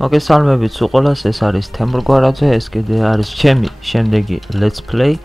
მოგესალმებით უყოლას, ეს არის თემურ გვარაძე, ეს კიდე არის ჩემი შემდეგი let's play,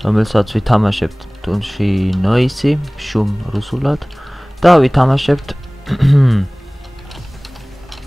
რომელსაც ვითამაშებთ თუნში noisy, შუმ რუსულად და ვითამაშებთ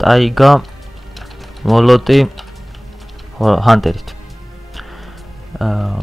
ტაიგა მოლოტი ჰანტერით. აა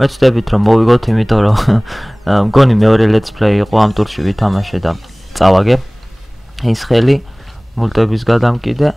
მეცდებით რომ მოვიგოთ, იმიტომ რომ მგონი მეორე let's play იყო ამ ტურში ვითამაშე და წავაგე ის ხელი მულტების გადამკიდე.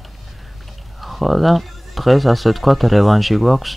ხო და დღეს ასე ვთქვათ რევანში გვაქვს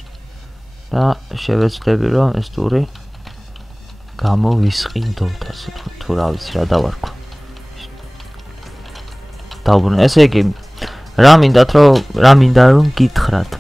და შევეცდები რომ ეს ტური გამოვისყიდოთ ასე ვთქვათ თუ რა ვიცი რა დავარქვა. დაუბრუნე ესე იგი რა მინდათ რომ რა მინდა რომ გითხრათ.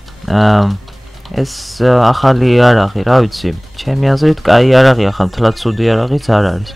ეს ახალი არაღი რა ვიცი ჩემი აზრით კაი არაღია ხა მთლად ცუდი არაღიც არ არის.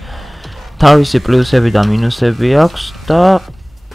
თავისი პლუსები და მინუსები აქვს და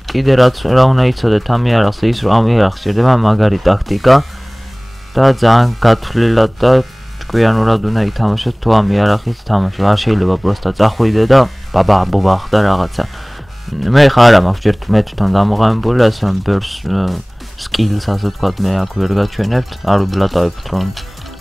კიდე რაც რა უნდა იცოდეთ ამ იარაღს ის რომ ამ იარაღს ჭირდება მაგარი ტაქტიკა და ძალიან გათვლილად და ჭკვიანურად უნდა ითამაშოთ თუ ამ იარაღით თამაში არ შეიძლება პროსტა წახვიდე და ბაბა ბუბა ხდა რაღაცა. მე ხარ არა მაქვს ჯერ მე თვითონ დამოღამებული ასე რომ ბერს სკილს ასე ვთქვათ მე აქ ვერ გაჩვენებთ. არ ვიბლატავებთ რომ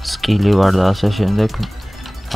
სკილი ვარ და ასე შემდეგ.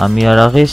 ამ იარაღის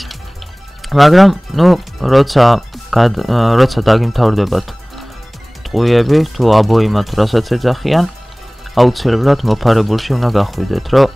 მაგრამ ნუ როცა როცა დაგიმთავრდებათ ტყუიები თუ აბოიმა თუ რასაც ეძახიან აუცილებლად მოფარებულში უნდა გახვიდეთ რომ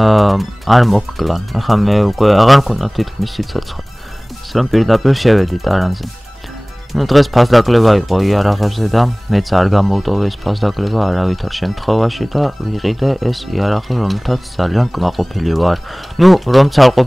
აა არ მოგკლან ახლა მე უკვე აღარ მქონდა თითქმის სიცოცხლე ის რომ პირდაპირ შევედით არანზე ну დღეს ფასდაკლება იყო იარაღებზე და მეც არ გამოვტოვე ეს ფასდაკლება არავითარ შემთხვევაში და ვიყიდე ეს იარაღი რომელთაც ძალიან კმაყოფილი ვარ ну რომ ცალკე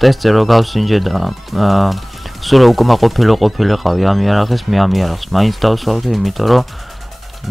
ტესტზე რო გავსინჯე და აა სულ უკმაყოფილო ყოფილიყავი ამ იარაღის მე ამ იარაღს მაინც დავსვავდი იმიტომ რომ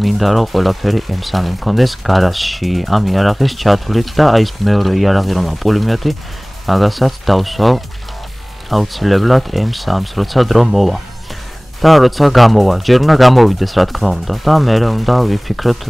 მინდა რომ ყველაფერი M3 მქონდეს გარაჟში ამ იარაღის ჩათვლით და აი ეს მეორე იარაღი რომ პულიმეტი მაგასაც დავსვავ აუცილებლად M3-ს როცა დრო მოვა. და როცა გამოვა. ჯერ უნდა გამოვიდეს რა თქმა უნდა. და მე უნდა ვიფიქროთ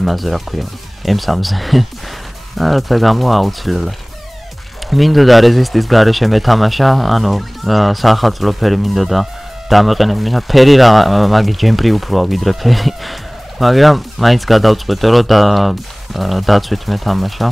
იმაზე რა ქვია M3-ზე როცა გამოვა აუცილებლად მინდოდა რეზისტის გარეშე მეთამაშა, ანუ საახალწლო ფერი მინდოდა დამეყენებინა. ფერი რა მაგი ჯემპრი უფროა ვიდრე ფერი. მაგრამ მაინც გადავწყვიტე რომ და დაცვით მეთამაშა.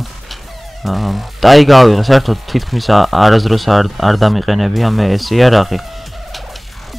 აა დაი გავიღე, საერთოდ თითქმის არაზროს არ არ დამიყენებია მე ეს იარაღი.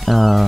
აა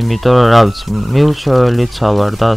იმიტომ რომ რა ვიცი, მიუჩვევლიც ავარ და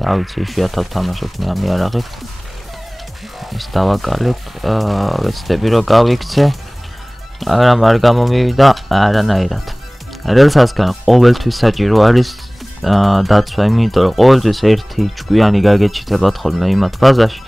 რა ვიცი, შეათავ თამაშობ მე ამ იარაღით. ის დავაკალეთ. აა ვეცდები რომ გავიქცე. მაგრამ არ გამომივიდა არანაირად. რელსასგან ყოველთვის საჭირო არის აა დაცვა, იმიტომ რომ ყოველთვის ერთი ჭკვიანი გაგეჩიტებათ ხოლმე იმათ ფაზაში,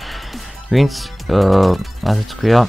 ვინც აა ასე თქვია,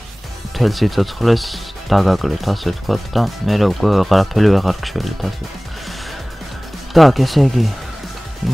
თელ სიცოცხლეს დაგაკლებთ, ასე ვთქვათ და მე რა უკვე აღარაფერი ვეღარ გშველით ასე. так, ესე იგი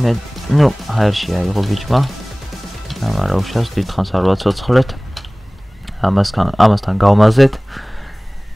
მე ну, ჰაერში აიღო ბიჭმა. ამარა უშავს დიდხანს არ ვაცოცხლეთ. ამასთან ამასთან გავმაზეთ.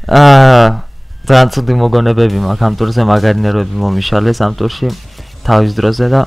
აა ძალიან ცუდი მოგონებები მაქვს ამ ტურზე, მაგარი ნერვები მომიშალეს ამ ტურში თავის დროზე და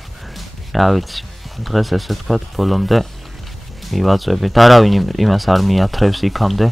რა ვიცი, დღეს ესე თქვა ბოლომდე მივაწვევით. არავინ იმას არ მიათრევს იქამდე.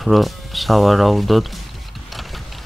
პრო სავარაუდოდ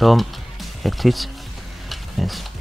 რომ ერთიც ეს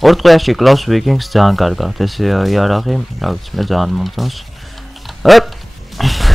ორ ტყეაში კლავს ვიკინგს ძალიან კარგად ეს იარაღი, რა ვიცი, მე ძალიან მომწონს. ოპ!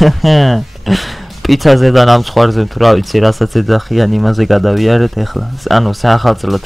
პიცაზე და ნამცხვარზე თუ რა ვიცი, რასაც ეძახიან, იმაზე გადავიარეთ ახლა. ანუ საახალწლოდ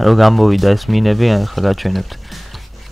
რო გამოვიდა ეს მინები, ახლა გაჩვენებთ.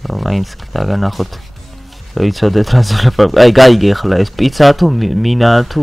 რომ მაინც დაგანახოთ. იცოდეთ რა ზრება. აი, გაიგე ახლა ეს პიცა თუ მინა თუ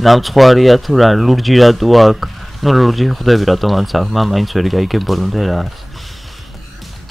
ნამცხვარია თუ რა ლურჯი რატო აქვს? ნუ ლურჯი ხვდები რატომაც აქვს, მაინც ვერ გაიგე ბოლომდე რა არის.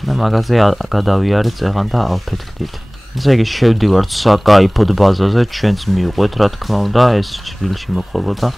და მაგაზე გადავიარეთ წეღან და ავფეთქდით. ესე იგი შევდივართ საკაიფოდ ბაზაზე, ჩვენც მიუყვეთ რა თქმა უნდა, ეს ჭრილში მოყვებოდა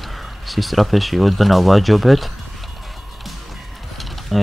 სისტრაფეში ოდნა ვაჯობეთ.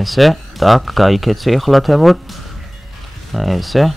ესე, так, გაიქეცი ახლა თემურ. ესე.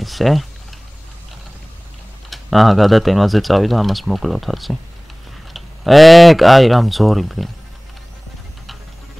ესე. აა, გადატენვაზე წავიდა, ამას მოკლავთ აცი. ე, კაი, რა მძორი ბლინ.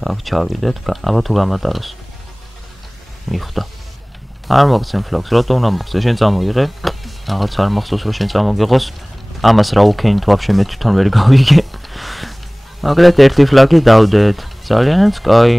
აქ ჩავიდეთ, აბა თუ გამატაროს. მიხვდა. არ მოგცემ ფლოქს, რატო უნდა მოგცე? შენ წამოიღე. რაღაც არ მახსოვს რომ შენ წამოგიღოს. ამას რა უქენით ვაფშე მე თვითონ ვერ გავიგე. მაგალითად ერთი ფლაგი დავდეთ. ძალიანაც კაი.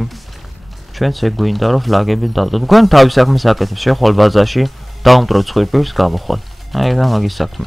ჩვენც ეგ გვინდა რომ ფლაგები დავდოთ. თქვენ თავის საქმეს აკეთებს, შეხვალ ბაზაში, დაუმტრო ცხვირპირს გამოხვალ. აი და მაგის საქმე.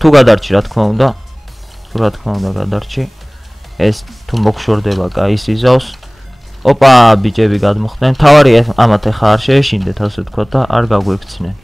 თუ გადარჩი, რა თქმა უნდა. თუ რა თქმა უნდა გადარჩი. ეს თუ მოგშორდება, კაი სიზავს. ოპა ბიჭები გადმოხდნენ. თავარი ამათ ახლა არ შეეშინდეთ ასე ვთქვათ და არ გაგვექცნენ.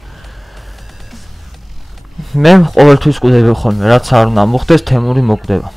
მე ყოველთვის ყუდები ხოლმე რაც არ უნდა მოხდეს თემური მოკვდება.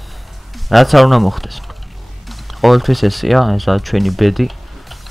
რაც არ უნდა მოხდეს. ყოველთვის ესეა ესა ჩვენი ბედი.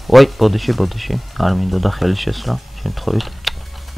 ой ბოდიში ბოდიში. არ მინდოდა ხელი შესრა შემთხვევით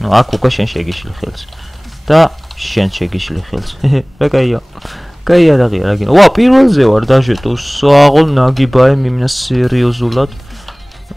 ნუ აქ უკვე შენ შეგიშლი ხელს. და შენ შეგიშლი ხელს. რა кайო კაი არაღია რაგინო. ვა, პირველზე ვარ დაჟეტო. საღოლ ნაგიბაე მიმნა სერიოზულად.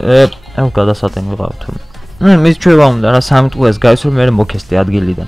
ე, ამ გადასატენი ვიყავთ თურმე. ნუ მის ჩვევა უნდა რა სამიტყვეს გაიცურ მე მოქესტე ადგილიდან.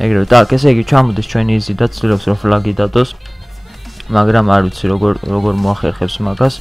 ეგრევე, так, ესე იგი ჩამოდის ჩვენი იზი და ცდილობს რომ ფლაგი დადოს. მაგრამ არ ვიცი როგორ როგორ მოახერხებს მაგას.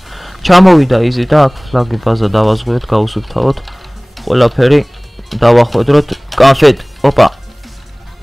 ჩამოვიდა იზი და აქ ფლაგი ბაზა დავაზღვიოთ, გაუსუფთავოთ. ყველაფერი დავახვედროთ. კანფეტ. ოპა.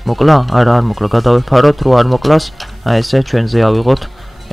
მოკლა? არა, არ მოკლა. გადავეფაროთ, რო არ მოკლას. აი ესე ჩვენზე ავიღოთ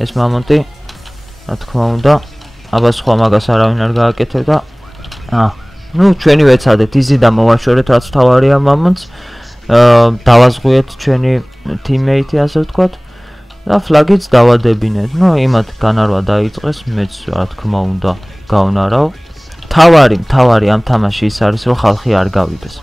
ეს მომენტი. რა თქმა უნდა. აბა სხვა მაგას არავინ არ გააკეთებ და აა ну ჩვენი ვეცადეთ იზი და მოვაშორეთ რაც თავარია მომენტს. აა დავაზღვიეთ ჩვენი ტიმეიტი ასე ვთქვათ. და ფლაგიც დავადებინეთ. ნუ იმათ განარვა დაიწყეს, მეც რა თქმა უნდა გავნარავ. თავარი, თავარი ამ თამაში ის არის, რომ ხალხი არ გავიდეს.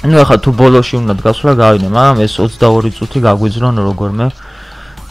ну ახლა თუ ბოლოში უნდა დგასვლა გავინე, მაგრამ ეს 22 წუთი გაგვიძრონ როგორმე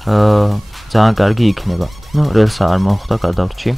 აა ძალიან კარგი იქნება. ну რელსა არ მომხდა გადავრჩი.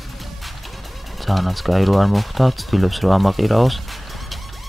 ძალიანაც კაი რო არ მომხდა, ცდილობს რომ ამაყირაოს.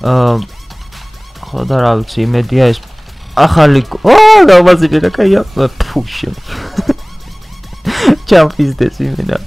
აა ხო და რა ვიცი, იმედია ეს ახალი ო გავაზიდე რა кайა ფუში. ჩამფიზდეს იმენა.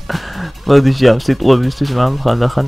მოდი შევ სიტყვებისთვის მამ ხანდახან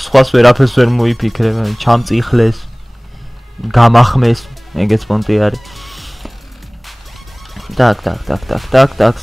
სხვას ვერაფერს ვერ მოიფიქრე, ჩამწიხლეს. გამახმეს ეგეც პონტი არის так так так так так так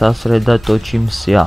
სასრე და ტოჩიმსია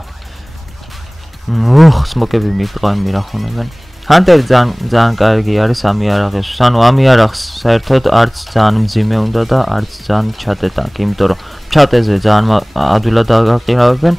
უხ სმოკები მიყრან მირახონებენ ჰანტერი ძალიან ძალიან კარგი არის ამი არაღის. ანუ ამი არაღს საერთოდ არც ძალიან მძიმე უნდა და არც ძალიან ჩატე ტანკი, იმიტომ რომ ჩატეზე ძალიან ადვილად აღაყირავებენ.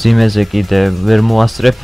ძიმეზე კიდე ვერ მოასწრებ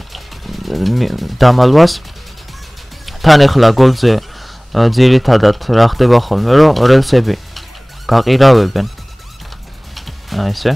დამალვას. თან ახლა გოლზე ძირითადად რა ხდება ხოლმე, რომ რელსები გაყირავებენ. აი ესე.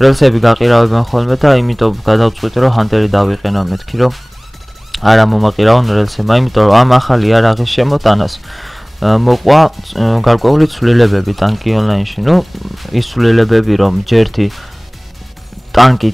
რელსები გაყირავებენ ხოლმე და იმიტომ გადავწყვიტე რომ ჰანტერი დავიყენო მეთქი რომ არა მომაყირავონ რელსება, იმიტომ რომ ამ ახალი არაღის შემოტანას მოყვა გარკვეული ცვლილებები ტანკი ონლაინში. ნუ ის ცვლილებები რომ ჯერთი ტანკი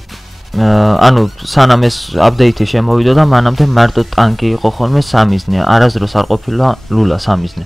ანუ სანამ ეს აპდეიტი შემოვიდა და მანამდე მარტო ტანკი იყო ხოლმე სამიზნე, არასდროს არ ყოფილა ლულა სამიზნე.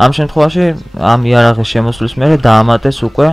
ამ შემთხვევაში ამ იარაღის შემოსვლის მერე დაამატეს უკვე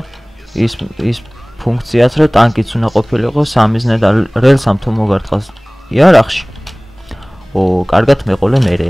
ის ის ფუნქციაც, რომ ტანკიც უნდა ყოფილიყო სამიზნე და რელსამ თუ მოგარტყას იარაღში ო, კარგად მეყოლე მერე.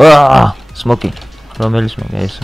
აა, სმოკი. რომელი სმოკი ეს?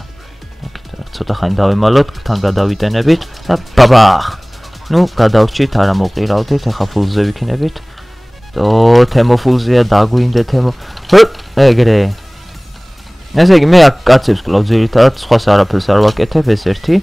ოკეი, ცოტა ხანი დავემალოთ, თან გადავიტენებით და ბაბახ. ну გადავრჩით არა მოყირავდით ახლა ფულზე ვიქნებით. ო თემო ფულზეა დაგვინდა თემო. ეგრე. ესე იგი მე აქ კაცებს კლავ ძირითადად სხვას არაფერს არ ვაკეთებ ეს ერთი.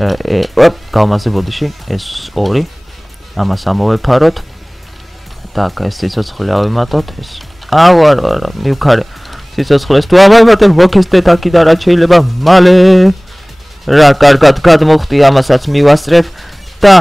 ე გავმაზე ბოდიში ეს ორი. ამას ამოვეფაროთ. და აქ ეს სიცოცხლე ავემატოთ ეს. აუ არა არა მივქარე. სიცოცხლეს თუ ამაიმატებ მოქესტეთ აქი და რაც შეიძლება მალე. რა კარგად გადმოხდი ამასაც მივასწრებ. და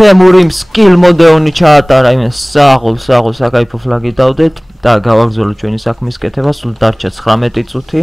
თემურიმ სკილ მოდეონი ჩაატარა იმას საღულ საღულ საკაიფო ფლაგი დავდეთ და გავაგზავნოთ ჩვენი საქმის კეთება სულ დარჩა 19 წუთი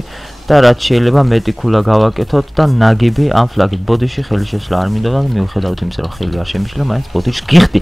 და რაც შეიძლება მეტი ქულა გავაკეთოთ და ნაგიბი ამ ფლაგით ბოდიში ხელი შესვლა არ მინდოდა და მივხედავთ იმის რომ ხელი არ შემიშლა მაინც ბოდიში გიხდი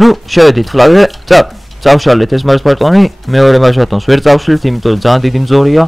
ну, შევედით ფლაგზე. წა, წავშალეთ ეს მარსპარტონი, მეორე მარსპარტონს ვერ წავშლით, იმიტომ რომ ძალიან დიდი მძორია.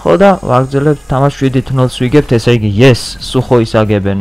ხო და ვაგრძელებთ თამაშ 7-0-ს ვიგებთ, ესე იგი, yes, სუხოის აგებენ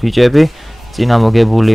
ბიჭები, წინამოგებული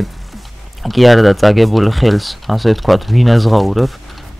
კი არა და წაგებული ხელს, ასე ვთქვათ, ვინაზღაურებ.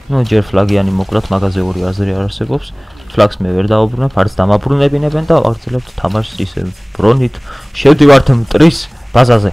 ну, ჯერ ფლაგიანი მოკლათ, მაგაზე ორი აზრი არ არსებობს. ფლაგს მე ვერ დაუბრუნებ, არც დამაბრუნებინებენ და ვაგრძელებთ თამაშს ისე ბრონით. შევდივართ მტრის ბაზაზე.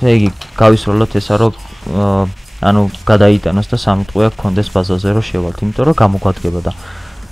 ესე იგი, გავისროლოთ ესა რომ ანუ გადაიტანოს და სამი ტყუა გქონდეს ბაზაზე რომ შევალთ, იმიტომ რომ გამოგვადგება და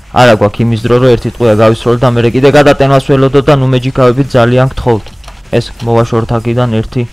არა გვაქვს იმის დრო რომ ერთი ტყუა გავისროლოთ და მე კიდე გადატენვას ველოდო და ნუ მეჯიკავებით ძალიან გთხოვთ. ეს მოვაშორთ აქედან ერთი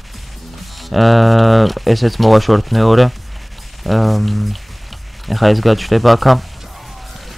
აა ესეც მოვაშორეთ მეორე. აა ეხა ეს გაჩნდება აქა.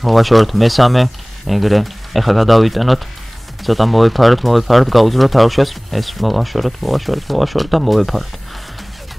მოვაშორეთ მესამე, ეგრე. ეხა გადავიტანოთ. ცოტა მოვიფაროთ, მოვიფაროთ, გაუძლოთ აუშას. ეს მოვაშორეთ, მოვაშორეთ, მოვაშორეთ და მოვიფაროთ.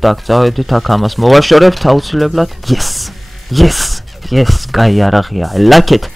так, წავედით აქ ამას მოვაშორებთ აუცილებლად. Yes. Yes. Yes, კაი არაღია. I like it.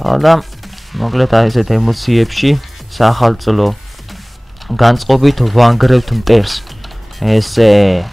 და მოკლედ აი ესეთ ემოციებში სახალწლო განწყობით ვანგრევთ მტერს. ესე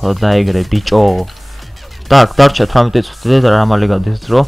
ხოდა ეგრე ბიჭო. так, დარჩა 18 წუთი და რა მალე გადის დრო.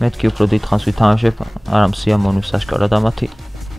მეთქი უფრო დიდხანს ვითამაშებ, არა მსიამოვნებს აშკარად ამათი.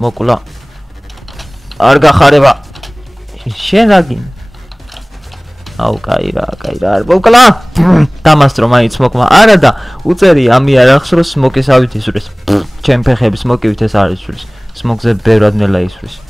მოკლა. არ გახარება. შენ რაგინ? აუ, кай რა, кай რა. მოკლა. დამასტრო მაინც მოკმა. არა და უწერი ამი არ ახსროს მოკესავით ისვრის. ჩემ ფეხების მოკივით ეს არის ისვრის. სმოგზე ბევრად ნელა ისვრის.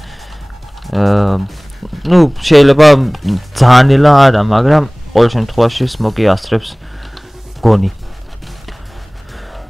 ну შეიძლება ძანელა არა, მაგრამ ყოველ შემთხვევაში smoki ასტრებს გონი.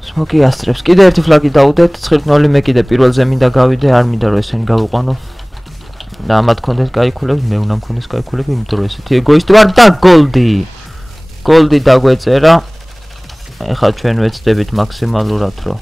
smoki ასტრებს. კიდე ერთი ფლაგი დაუდეთ, 19 მე კიდე პირველზე მინდა გავიდე, არ მინდა რომ ესენი გავიყვანო. და ამათ კონდეს кайკულები, მე უნდა მქონდეს кайკულები, იმიტომ რომ ესეთი ეგოისტი ვარ და გოლდი. გოლდი დაგვეწერა. ეხლა ჩვენ ვეცდებით მაქსიმალურად რომ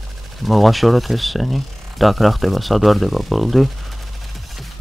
მოვაშოროთ ესენი. და აქ რა ხდება, სად ვარდება გოლდი?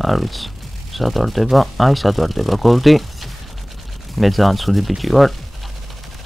არ ვიცი. სატვარდება, აი სატვარდება გოლდი. მე ძალიან ცუდი ბიჭი ვარ.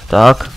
так.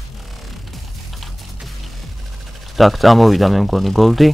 так, წამოვიდა მე მგონი გოლდი.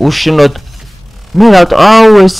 უშნოდ მე რატო აუ ეს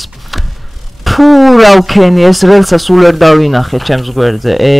ფუ რა ვქენი ეს რელსა სულ ვერ დავინახე ჩემს გვერდზე. ე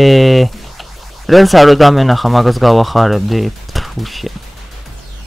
რელსა რო დამენახა მაგას გავახარებდი. ფუ შე.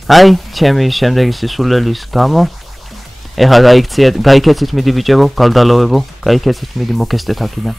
აი, ჩემი შემდეგი სისულელის გამო ეხლა გაიქციეთ, გაიქეცით მიდი ბიჭებო, გალდალოვებო, გაიქეცით მიდი მოკესტეთ აქიდან.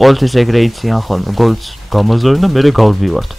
ყოველთვის ეგრე იციან ხოლმე, გოლს გამოზორენ და მერე გავვივართ.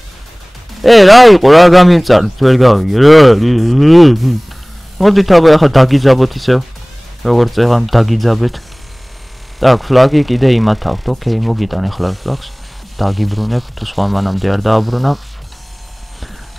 ე, რა იყო, რა გამიმწარდ, ვერ გავიგე. მოდით აბა ეხლა დაგიძაბოთ ისევ. როგორც ეხლა დაგიძაბეთ. так, ფლაგი კიდე იმათავთ. ოკეი, მოგიტან ეხლა ფლაგს. დაგიბრუნებ, თუ სხვა მანამდე არ დააბრუნა.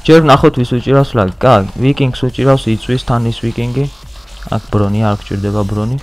ჯერ ნახოთ ვის უჭირავს ფლაგი. კა, ვიკინგს უჭირავს იწვის თან ის ვიკინგი. აქ ბრონი არ გჭირდება ბრონი.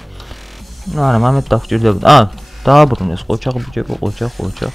ну არა მამეთ დაგჭირდება. აა დააბრუნეს ყოჩაღ ბიჭებო ყოჩაღ ყოჩაღ.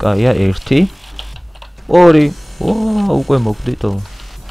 კაია 1 2 ო უკვე მოგდიტო.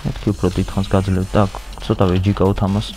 მეთქი უფრო დიდხანს გაძლევ და ცოტა ვეჯიკაოთ ამას.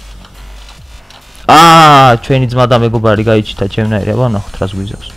აა ჩვენი ძმა და მეგობარი გაიჩიტა ჩემნაირი აბა ნახოთ რას გვიზავს.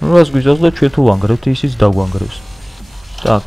ну რას გვიზავს და ჩვენ თუ ვანგრევთ ისიც დაგვანგრევს. так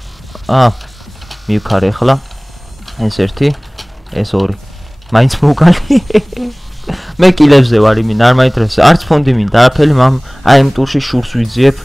აა მივქარე ახლა ეს 1 ეს 2 მაინც მოგალი მე კილებზე ვარ იმინ არ მაინტერეს არც ფონდი მინდა არაფერი მამ აი ამ ტურში შურს ვიძიებ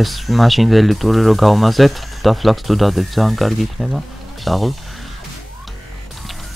ეს მაშინდელი ტური რო გავმაზეთ და ფლაქს თუ დადეთ ძალიან კარგი იქნება საღოლ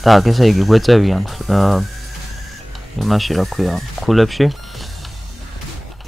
так ესე იგი გვეწევიან იმაში რა ქვია ქულებში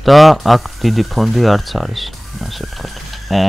და აქ დიდი ფონდი არც არის ასე ვთქვათ ე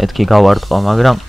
მეთქი გავარტყა მაგრამ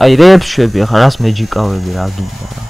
აი რეფშვები ახლა რას მეჯიკავები რა დუმბა რა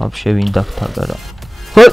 ვაფშე ვინ დაგთაგა რა ხო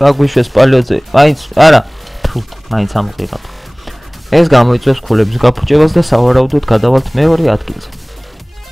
გაგვიშვეს პალიოზე მაინც არა თუ მაინც ამღიღათ ეს გამოიწვევს ქულების გაფუჭებას და სავარაუდოდ გადავალთ მეორე ადგილზე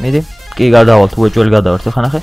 მიდი კი გადავალთ უეჭველი გადავართ ხა ნახე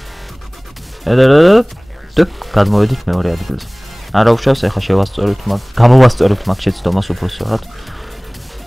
და გადმოვედით მეორე ადგილზე არა უშავს ეხა შევასწორებთ მაგ გამოვასწორებთ მაგ შეცდომას უფრო სწორად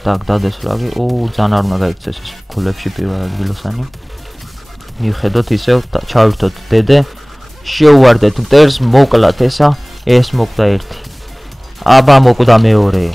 так დადეს რაგი ო ძალიან არ უნდა გაიქცეს ეს ქულებში პირველ ადგილოსანი მიხედოთ ისევ ჩავირთოთ დედე შეუვარდეთ მტერს მოკლათ ესა? ეს მოკვდა ერთი. აბა მოკვდა მეორე.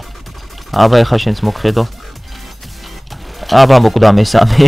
აბა ეხა შენც მოგხედო აბა მოკვდა მესამე.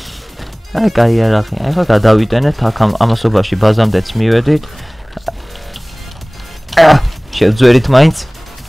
აი კაი არახი ეხა გადავიტენეთ აქ ამასობაში ბაზამდეც მივედით. შევძვერით მაინც.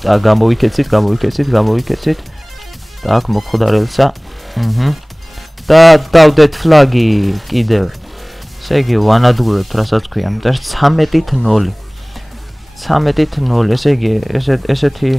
და გამოვიქეცით გამოვიქეცით გამოვიქეცით. და აქ მოხდა რელსა. აჰა და დავდეთ ფლაგი კიდევ. ესე იგი ვანადგურებთ, რასაც ქვია, მეტად 13-ით 0. 13-ით 0. ესე იგი ესეთ ესეთი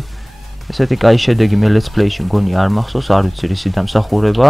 ესეთი кай შედეგი მე let's play-ში მგონი არ მახსოვს, არ ვიცი რისი დამსახურება.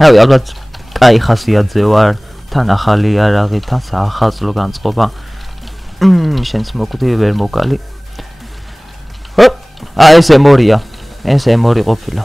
რავი, ალბათ кай ხასიათზე ვარ, თან ახალი არაღი, თან საახალწლო განწყობა. მმ, შენც მოკვდი ვერ მოკალი. ჰო, აი ეს ემორია. ეს ემორი ყოფილა.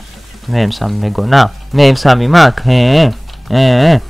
მე M3 მეგონა? მე M3 მაქვს? ჰე? ე?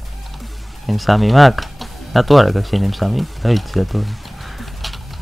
M3 მაქვს? რატო არა გაქვს შენ M3? რა ვიცი რატო.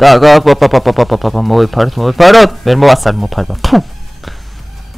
და გაპაპაპაპაპაპაპა მოიფარეთ, მოიფაროთ. ვერ მოვასარ მოფარდა. ფუ.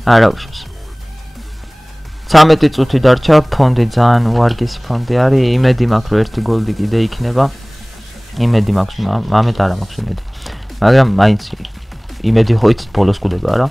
არა უშვის. 13 წუთი დარჩა, ფონდი ძალიან უარგესი ფონდი არის. იმედი მაქვს რომ ერთი გოლდი კიდე იქნება. იმედი მაქვს, ამეთ არა მაქვს იმედი. მაგრამ მაინც იმედი ხო იცით ბოლოს გუდება რა.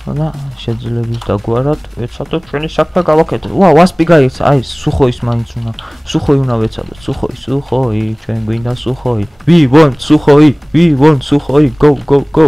ხოდა შეძლებს დაგვარად, ეცადო ჩვენი საქმე გავაკეთოთ. ვა, ვასპი გაიქც, აი, სუხოის მაინც უნდა. სუხოი უნდა ვეცადოთ, სუხოი, სუხოი, ჩვენ გვინდა სუხოი. ვი ვონ სუხოი, ვი ვონ სუხოი, გო გო გო.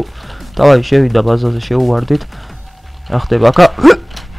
დავაი შევიდა ბაზაზე შეუვარდით. რა ხდება აქა?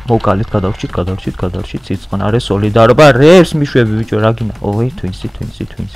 მოკალით გადავჭით, გადავჭით, გადავჭით, სიწყნარე სოლიდარობა, რევს მიშვები ბიჭო, რა გინდა? ოი, twins, twins, twins.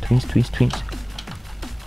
twins, twins, twins.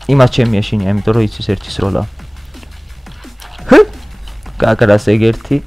იმას ჩემი ეშინია, იმიტომ რომ იცის ერთის როლა. ჰე? კაკრას ეგერთი.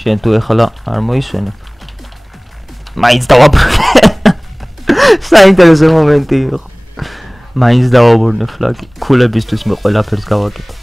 შენ თუ ეხლა არ მოისვენებ. მაინც დავაბრუნე. საინტერესო მომენტი იყო. მაინც დავაბრუნე ფლაგი. ქულებისთვის მე ყველაფერს გავაკეთე.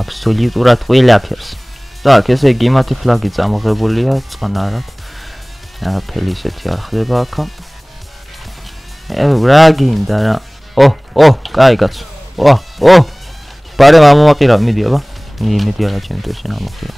აბსოლუტურად ყველაფერს. так, ესე იგი იმათი ფლაგი წამოღებულია წყნარად. არაფერი ისეთი არ ხდება აქა. ე რა გინდა რა? ო, ო, კაი კაცო. ო, ო. პარე მამაყირა, მიდი აბა. მი მიდი არა ჩემ თუ შენ ამოხია.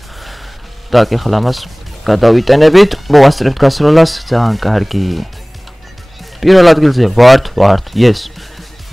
так, ეხლა ამას გადავიტენებით, მოვასწრებთ გასროლას, ძალიან კარგი. პირველ ადგილზე ვართ, ვართ, yes.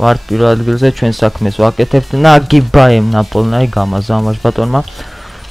ვართ პირველ ადგილზე ჩვენ საქმეს ვაკეთებთ. ნაგიბაემ ნაპოლნაი გამაზამაშ ბატონმა.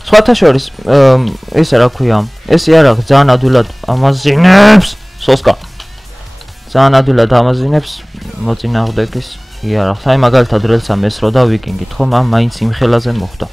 სხვათა შორის, ესე რა ქვია, ესე არა, ძალიან ადვილად ამაზინებს. სოსკა. ძალიან ადვილად ამაზინებს მოწინააღმდეგის იარაღს. აი მაგალითად რელსა მესრო და ვიკინგით, ხო, მამ მაინც იმ ხელაზე მოხვდა.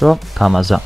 რომ გამაზა.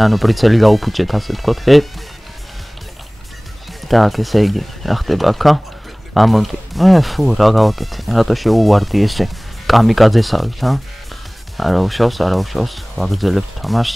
ანუ პრიცელი გაუფუჭეთ, ასე ვთქვათ. ჰე. так, ესე იგი, რა ხდება აქა? ამონტი. ე, ფუ, რა გავაკეთე? რატო შეუვარდი ესე? კამიკაძესავით, ა? არა უშავს, არა უშავს. ვაგრძელებთ თამაშს.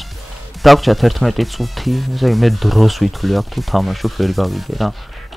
დაგჭათ 11 წუთი, ესე მე დროს ვითვლი აქ თუ თამაშო ვერ გავიგე რა.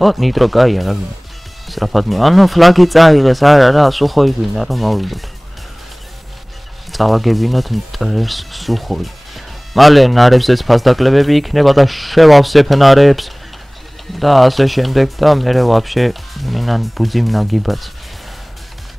ო, ნიტრო კაია რა გინდა? სწრაფად მე ანუ ფლაგი წაიღეს არა რა სუხოი გვინდა რომ მოვიდოთ. წავაგებინოთ მტრეს სუხოი. მალე ნარებსაც ფასდაკლებები იქნება და შევავსებ ნარებს. და ასე შემდეგ და მე ვაფშე მენან ბუძიმ ნაგიბაც.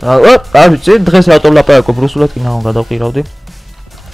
და ო აი ძე დღეს რატომ ლაპარაკობ რუსულად კი ნაო გადავყირავდი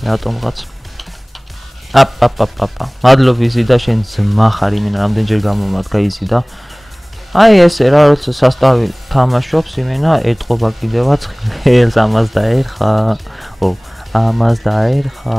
რატომღაც აპაპაპაპა. მადლობ იზიდა შენ ძმა ხარ იმენ რამდენჯერ გამომადგა იზიდა აი ესე რა როცა სასტავი თამაშობს იმენა ეთყობა კიდევაც ხელს ამას დაერხა. ო ამას დაერხა.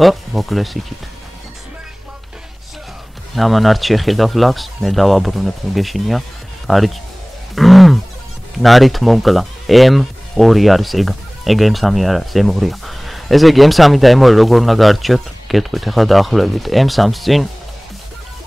ო მოკლეს იქით. ნამან არ შეხედა ფლაქს მე დავაბრუნებ მოგეშინია არის ნარით მომკლა M2 არის ეგ ეგ M3 არა M2-ია ესე იგი M3 და M2 როგორ უნდა გარჩიოთ? გეტყვით ახლა დაახლოებით. M3-ს წინ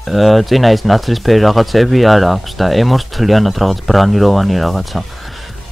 წინა ის ნაცრისფერი რაღაცები არ აქვს და M2-ს თლიანად რაღაც ბრანიროვანი რაღაცა.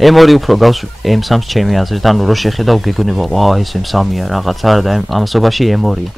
M2 უფრო გავს M3-ს ჩემი აზრით, ანუ რო შეხედავ გეგონება, ვაა ეს M3-ია რაღაცა, არა და ამასობაში M2-ია.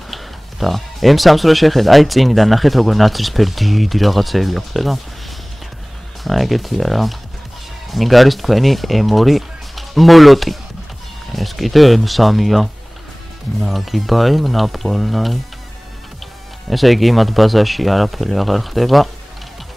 და M3-ს რო შეხედა, აი წინიდან ნახეთ როგორ ნაცრისფერი დიდი რაღაცები აქვს, ხედავ? აი ეგეთია რა. ნიგარის თქვენი M2 მოლოტი. ეს კიდე M3-ია. ნაგიბაი, ნაპოლნაი. ესე იგი იმათ ბაზაში არაფერი აღარ ხდება.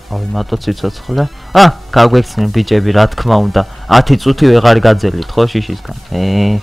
ავი მარტო ციცოცხლე. ა, გაგვექცნენ ბიჭები, რა თქმა უნდა. 10 წუთი ვეღარ გაძელით, ხო, შიშისგან. ე.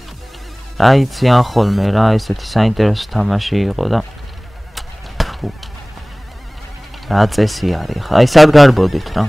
აი, ციან ხოლმე რა, ესეთი საინტერესო თამაში იყო და რა წესი არის ხა? აი, სად გარბოდით რა?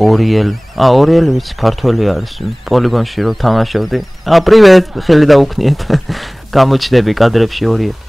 ორიელ. ა, ორიელი ვიცი, ქართველი არის. პოლიგონში რო თამაშობდი. ა, პრივეტ, ხელი დაუქნიეთ. გამოჩდები კადრებში ორიელი.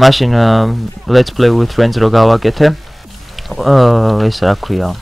მაშინ let's play with friends რო გავაკეთე. ეს რა ქვია?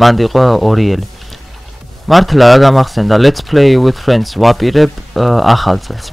მანდ იყო ორი ელი მართლა რა გამახსენდა? Let's play with friends ვაპირებ ახალ წელს.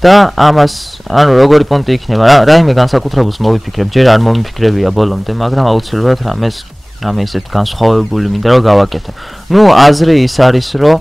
და ამას ანუ როგორი პონტი იქნება? რა რაიმე განსაკუთრებულს მოვიფიქრებ. ჯერ არ მომიფიქრებია ბოლომდე მაგრამ აუცილებლად რამეს რამე ისეთ განსხვავებული მინდა რომ გავაკეთე. ну აზრი ის არის რომ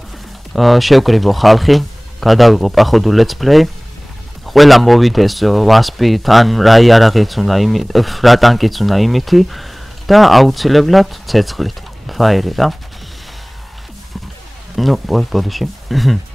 შევკრიბო ხალხი გადავიღო პახოდუ let's play. ყველა მოვიდეს ვასპით ან რა იარაღიც უნდა იმი რა ტანკიც უნდა იმითი და აუცილებლად ცეცხლით ფაერი რა ну ой ბოდიში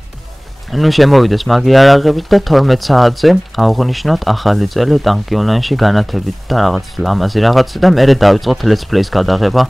ну შემოვიდეს მაგი იარაღებით და 12 საათზე აღვნიშნოთ ახალი წელი ტანკი ონლაინში განათებით და რაღაც ლამაზი რაღაც და მე დავიწყოთ let's play-ს გადაღება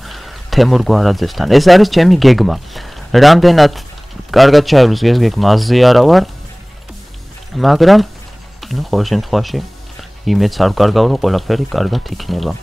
თემურ გვარაძესთან ეს არის ჩემი გეგმა რამდენად კარგად ჩაივლის გესგეკ მასზე არა ვარ მაგრამ ну ყოველ შემთხვევაში იმეც არ კარგავ რომ ყველაფერი კარგად იქნება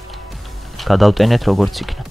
გადავტენეთ როგორც იქნა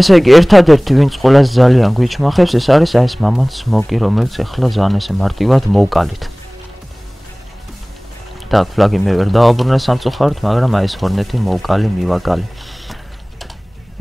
ესე იგი ერთადერთი ვინც ყოველას ძალიან გვიჩმახებს ეს არის აი ეს მამან სმოკი რომელიც ახლა ძალიან ესე მარტივად მოვკალით так флаги მე ვერ დავაბრუნე სამწუხაროდ მაგრამ აი ეს ჰორნეტი მოვკალი მივაკალი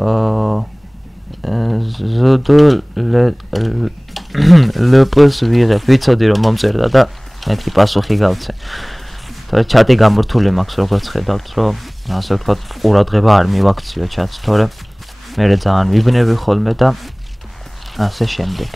აა ზუდ ლეპოს ვიღე ვიცოდი რომ მომწერდა და მეთქი პასუხი გავცე. თორე ჩატი გამორთული მაქვს როგორც ხედავთ რომ ასე ვთქვათ ყურადღება არ მივაქციო ჩატს. თორე მე ძალიან ვიბნები ხოლმე და ასე შემდეგ.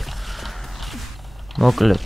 მოკლედ.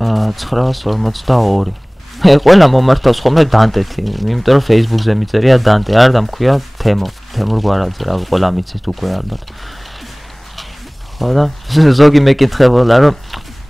აა 942 მე ყველა მომართავს ხოლმე დანტეთი იმიტომ რომ Facebook-ზე მიწერია დანტე. არ და მქვია თემო. თემურ გვარაძე რა ყველა მიცით უკვე ალბათ. ხო და? ზოგი მეკითხებოდა რომ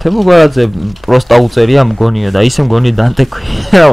თემურ გვარაძე პროსტა უწერია მგონია და ისე მგონი დანტე ქვია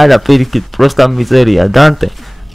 არა პირიქით პროსტა მიწერია დანტე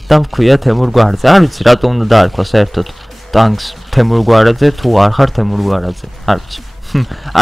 და მქვია თემურ გვარაძე არ ვიცი რატომ უნდა დაარქვა საერთოდ ტანკს თემურ გვარაძე თუ არ ხარ თემურ გვარაძე არ ვიცი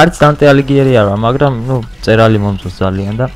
არც დანტე ალიგიერი არა მაგრამ ნუ წერალი მომწონს ძალიან და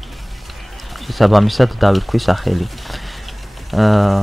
შესაბამისად დავირქვი სახელი. აა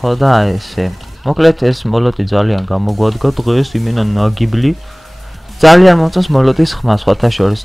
ხო და ესე. მოკლედ ეს მოლოტი ძალიან გამოგვადგა დღეს იმენა ნაგიბლი. ძალიან მოწონს მოლოტის ხმა სხვათა შორის.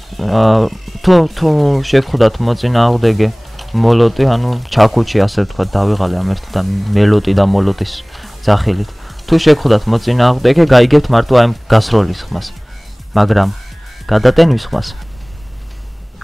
თუ თუ შეგხვდათ მოწინააღმდეგე მოლოტი, ანუ ჩაკუჩი ასე ვთქვა, დავიღალე ამ ერთთან მელოტი და მოლოტის ძახილით. თუ შეგხვდათ მოწინააღმდეგე, გაიგებთ მარტო აი გასროლის ხმას. მაგრამ გადატენვის ხმას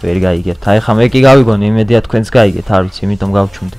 ვერ გაიგებთ. აი ხა მე კი გავიგონი, იმედია თქვენც გაიგეთ, არ ვიცი, იმიტომ გავჩუმდი.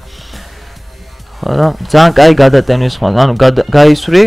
ხო და ძალიან კაი გადატენვის ხმა, ანუ გაისვრი,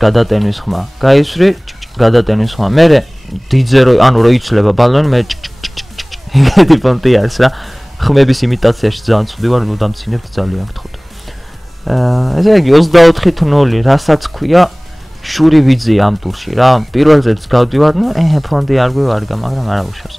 გადატენვის ხმა. გაისვრი, გადატენვის ხმა. მე დიძე რო ანუ რო იცლება ბალონი, მე ეგეთი პონტი არის რა. ხმების იმიტაციაში ძალიან ცუდი ვარ, ნუ დამცინებთ ძალიან გთხოვთ. აა ესე იგი 24-0, რასაც ქვია შური ვიძი ამ ტურში რა. პირველზეც გავდივარ, ნუ ეჰე ფონდი არ გვივარგა, მაგრამ არა უშავს.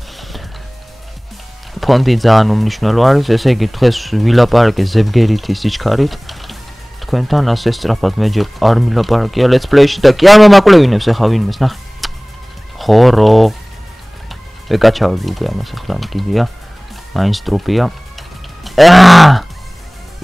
ფონდი ძალიან უმნიშვნელო არის, ესე იგი დღეს ვილაპარაკე ზებგერითი სიჩქარით. თქვენთან ასე სწრაფად მე ჯერ არ მილაპარაკია let's play-ში და კი არ მომაკლევინებს ახლა ვინმეს, ნახე. ხორო. ეკაჩავები უკვე ამას ახლა მკიდია. მაინც ტრუპია. აა!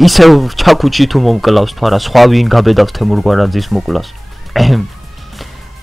ისე ჩაკუჩი თუ მომკლავს თუ არა, სხვა ვინ გაბედავს თემურ გვარაძის მოკლას.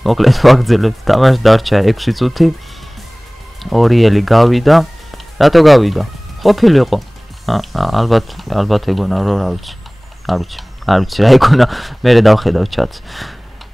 მოკლედ ვაგზელებთ, თამაში დარჩა 6 წუთი. ორიელი გავიდა. რატო გავიდა? ყოფილიყო. აა ალბათ ალბათ ეგონა რომ რა ვიცი. არ ვიცი. არ ვიცი რა ეგონა. მე რა დავხედავ ჩატს.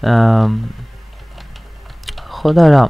აა ხო და რა.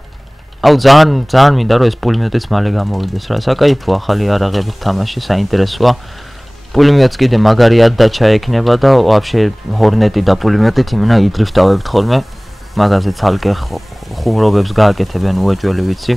აუ ძალიან ძალიან მინდა რომ ეს პულიმეტიც მალე გამოვიდეს რა. საკაიფო ახალი არაღებით თამაში საინტერესოა. პულიმეტს კიდე მაგარიად და ჩაექნება და ვაფშე ჰორნეტი და პულიმეტით იმენა იდრიფტავებთ ხოლმე. მაგაზე ცალკე ხუმრობებს გააკეთებენ უეჭველი ვიცი.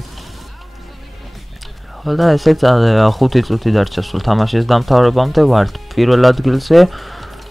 და ესეც 5 წუთი დარჩა სულ თამაშის დამთავრებამდე ვართ პირველ ადგილზე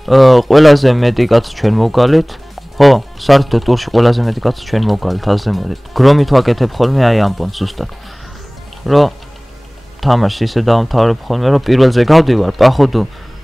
ყველაზე მეტი კაც ჩვენ მოვგალით ხო საერთოდ ტურში ყველაზე მეტი კაც ჩვენ მოვგალით ასე მოდით გრომით ვაკეთებ ხოლმე აი ამ პონს ზუსტად რომ თამაში ისე დავამთავრებ ხოლმე რომ პირველზე გავდივარ პახოდუ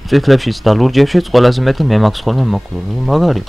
წითლებშიც და ლურჯებშიც ყველაზე მეტი მე მაქვს ხოლმე მოკლული მაგარი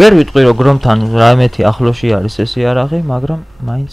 ვერ ვიტყვი რომ გრომთან რამეთი ახლოში არის ეს იარაღი მაგრამ მაინც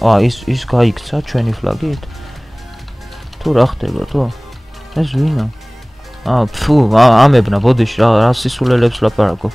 აა ის ის გაიქცა ჩვენი ფლაგით? თუ რა ხდება თუ? ეს ვინა? აა ფუ, ამებნა ბოდიში რა რა სისულელებს ლაპარაკობ,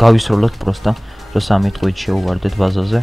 გავისროლოთ პროსტა, რომ სამი ტყვით შეუვარდეთ ბაზაზე.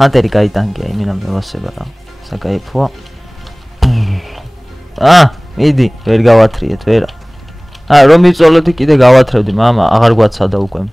ჰანტერი გაიტანგია, იმინა მევასება რა. საკაიფოა. აა, მიდი, ვერ გავათრიეთ, ვერა. აა, რომ მიწოლოდი კიდე გავათრევდი, мама, აღარ გვაცადა უკვე.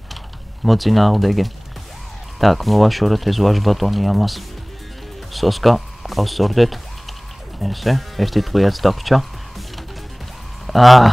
მოწინააღმდეგე. так მოვაშოროთ ეს ვაჟ ბატონი ამას სოსკა გავსწორდეთ ესე ერთი ტყვიაც დაგვრჩა აა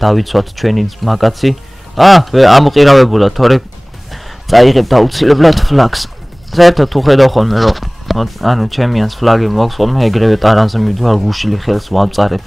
დავიცვათ ჩვენი მაგაცი აა ამყირავებულა თორე წაიღებ დაუცილებლად ფლაგს. საერთოდ თუ ხედავ ხოლმე რომ ანუ ჩემიანს ფლაგი მოაქვს ხოლმე ეგრევე ტარანზე მიდვარ გუშლი ხელს ვამწარებ.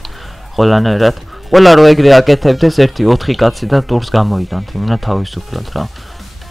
ყველანაირად. ყველა რო ეგრე აკეთებდეს ერთი 4 კაცი და ტურს გამოიდანთ იმენა თავისუფლად რა.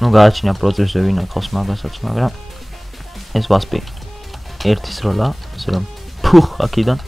ну გააჩინა პროცესზე ვინ აკავს მაგასაც მაგრამ ეს ვასპი. ერთის როლა ასე რომ ფუხ აქიდან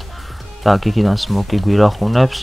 და აქიდან სმოკი გვირახუნებს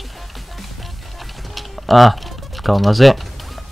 ა გამაზე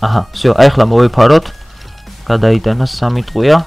აჰა всё აი ხლა მოვიფაროთ გადაიტანა სამი ტყვია.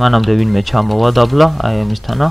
მანამდე ვინმე ჩამოვა დაბლა, აი ამისთანა.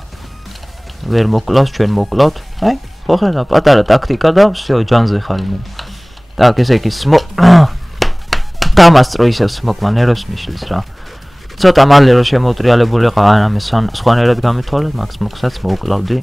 ვერ მოკლავს, ჩვენ მოკლავთ. აი, ხო ხედა, პატარა ტაქტიკა და всё, ჯანზე ხარ მე. так, ესე იგი სმო დამასტრო ისევ სმოკმა ნერვს მიშლის რა. ცოტა მალე რომ შემოუტრიალებულიყო ან ამე სხვანაირად გამithვალე, მაგს მოხსაც მოუკლავდი.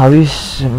თავის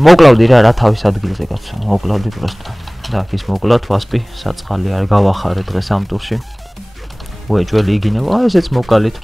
მოკლავდი რა რა თავის ადგილზე კაცო, მოკლავდი პროსტა. და ის მოკლავთ ვასპი, საწყალი არ გავახარე დღეს ამ ტურში. უეჭველი იგინებო, აი ესეც მოკალით.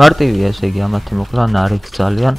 მარტივია ესე იგი ამათი მოკლა ნარიქ ძალიან.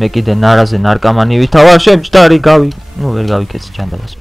მე კიდე ნარაზე ნარკამანი ვითავა, შემჭდარი გავი. ნუ ვერ გავიქეცი ჯანდაბას.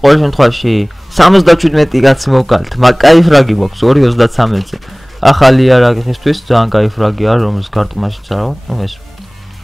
ყოველ შემთხვევაში 77 კაც მოკალთ, მაგ кай ფრაგი მოქვს 2.33-ზე. ახალი არაკისთვის ძალიან кай ფრაგი არის, რომელს გარტყმაშიც არა, ნუ ეს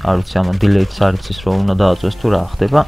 არ ვიცი ამ დილეიც არის ის რომ უნდა დააწვეს თუ რა ხდება.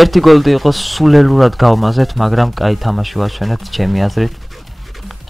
ერთი გოლდი იყოს სულელურად გავმაზეთ, მაგრამ кай თამაში ვაჩვენეთ ჩემი აზრით.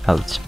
რა ვიცი.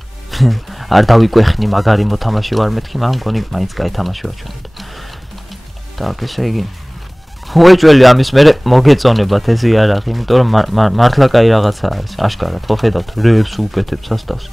არ დავიკვეხნი მაგარი მოთამაში ვარ მეთქი, მაგრამ გონი მაინც кай თამაში ვაჩვენეთ. და ესე იგი უეჭველი ამის მე მოგეწონებათ ეს იარაღი, იმიტომ რომ მართლა кай რაღაცა არის, აშკარად ხო ხედავთ, რეებს უკეთებს ასტავს.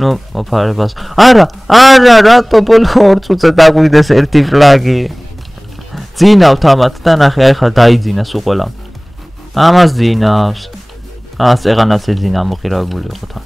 ნუ მოფარებას. არა, არა, რატო ბოლო ორ წუთზე დაგვიდეს ერთი ფლაგი? ძინავთ ამათ და ნახე, აი ხა დაიძინა სულ ყველა. ამას ძინავს. აა წეღანაც ეძინა მოყირავებული იყო თან.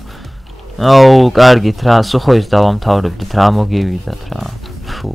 აუ, კარგით რა, სულ ხო ის დავამთავრებდით, რა მოგივიდათ რა. ფუ.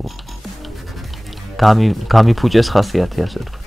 გამი გამიფუჭეს ხასიათი ასე ვთქვა.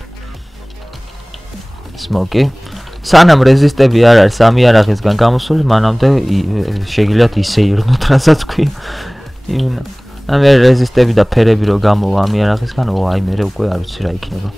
სმოკი. სანამ რეზისტები არ არის სამი არაღისგან გამოსული, მანამდე შეგიძლიათ ისე ირნოთ, რასაც ქვია. იმენა. ამე რეზისტები და ფერები რო გამოვა ამი არაღისგან, ო აი მე უკვე არ ვიცი რა იქნება.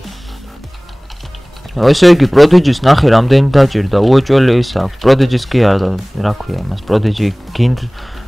ესე იგი პროდიჯის ნახე რამდენი დაჭირდა, უეჭველი ის აქვს. პროდიჯის კი არა, რა ქვია იმას, პროდიჯი გინდ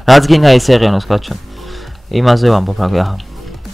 რაც გინდა ის ეღენოს კაცო. იმაზე ვამბობ რა ქვია.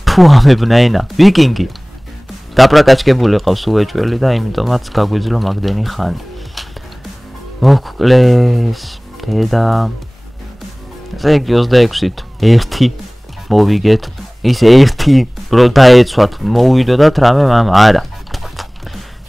ფუ ამებნაენა, ვიკინგი. დაპრაკაჭკებული ყავს უეჭველი და იმიტომაც გაგვიძლო მაგდენი ხანი. მოკლეს დედა. ესე 26-ით 1 მოვიგეთ. ის 1 რო დაეცვათ მოვიდოდათ რამე მამ არა.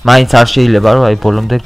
მაინც არ შეიძლება რომ აი ბოლომდე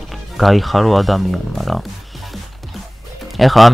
გაიხარო ადამიანმა რა ეხლა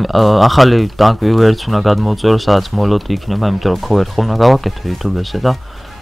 ახალი ტანკი ვერც უნდა გადმოწერო სადაც მოლოტი იქნება იმიტომ რომ ქოვერ ხომ უნდა გავაკეთო YouTube-ზე და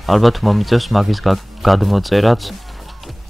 ალბათ მომიწევს მაგის გადმოწერაც.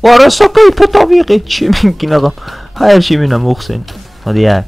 ვარა საკაი ფოტო ვიღე ჩემი კინაღა. ჰაერში მინა მოხსენ. მოდი აქ.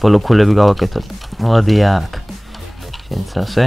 ბოლოკულები გავაკეთოთ. მოდი აქ. შენც ასე.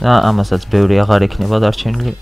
და ამასაც ბევრი აღარ ექნება დარჩენილი.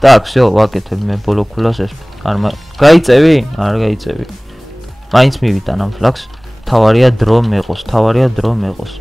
так, всё, ვაკეთებ მე ბოლოკულას ეს. არ გაიწევი? არ გაიწევი. მაინც მივიტან ამ ფლაქს. თავარია დრო მეყოს, თავარია დრო მეყოს.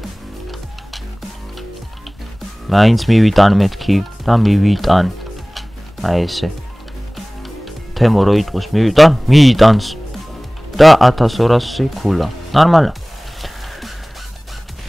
მაინც მივიტან მეთქი და მივიტან აი ესე თემო რო იტყვის მივიტან მიიტანს. და 1200 ქულა. ნორმალა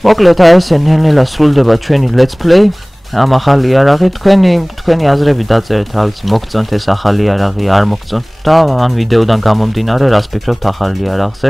მოკლედ აი ესე ნელ-ნელა სრულდება ჩვენი let's play. ამ ახალი არაღი თქვენი თქვენი აზრები დაწერეთ რა ვიცი მოგწონთ ეს ახალი არაღი არ მოგწონთ. და ამ ვიდეოდან გამომდინარე რას ფიქრობთ ახალი არაღზე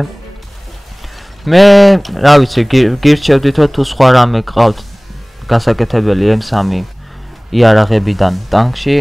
მე რა ვიცი გირჩევდით რომ თუ სხვა რამე გყავთ გასაკეთებელი M3 იარაღებიდან ტანკში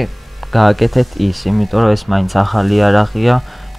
გააკეთეთ ის, იმიტომ რომ ეს მაინც ახალი იარაღია,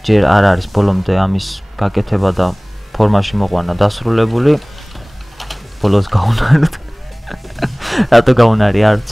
ჯერ არ არის ბოლომდე ამის გაკეთება და ფორმაში მოყვანა დასრულებული. ბოლოს გაუნარეთ. რატო გაუნარი არც?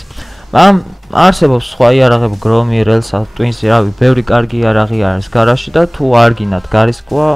ამ არსებობს სხვა იარაღები, გრომი, რელსა, ტვინსი, რავი, ბევრი კარგი იარაღი არის გარაში და თუ არ გინათ გარისკვა,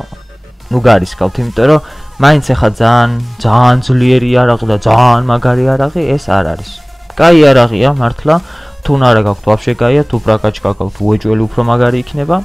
ნუ გარისკავთ, იმიტომ რომ მაინც ახლა ძალიან ძალიან ძლიერი არაღი და ძალიან მაგარი არაღი ეს არ არის. კაი არაღია მართლა, თუ არა გაქვთ ვაფშე კაია, თუ პრაკაჩკა გაქვთ უეჭველი უფრო მაგარი იქნება,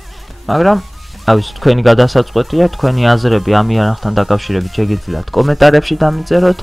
მაგრამ ავის თქვენი გადასაწყვეტია, თქვენი აზრები ამ არაღთან დაკავშირებით შეგიძლიათ კომენტარებში დამიწეროთ.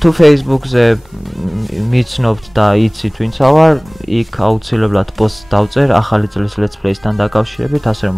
თუ Facebook-ზე მიცნობთ და იცით ვინც ავარ, იქ აუცილებლად პოსტ დავწერ ახალი წლის let's play-სთან დაკავშირებით, ასე რომ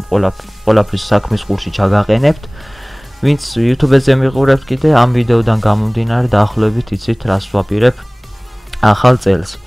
ყველაფრის საქმის ყურში ჩაგაყენებთ. ვინც YouTube-ზე მიყურებთ კიდე ამ ვიდეოდან გამომდინარე დაახლოებით იცით რას ვაპირებ ახალ წელს.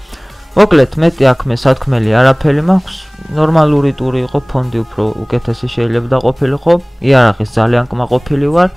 მოკლედ, მეტი აქ მე სათქმელი არაფერი მაქვს. ნორმალური ტური იყო, ფონდი უფრო უკეთესი შეიძლება და ყოფილიყო. იარაღის ძალიან კმაყოფილი ვარ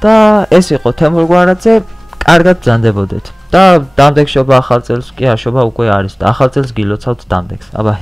და ეს იყო თემურ გვარაძე. კარგად ბრძანდებოდეთ. და დამდეგშობა ახალ წელს კი აშობა უკვე არის და ახალ წელს გილოცავთ დამდეგს. აბა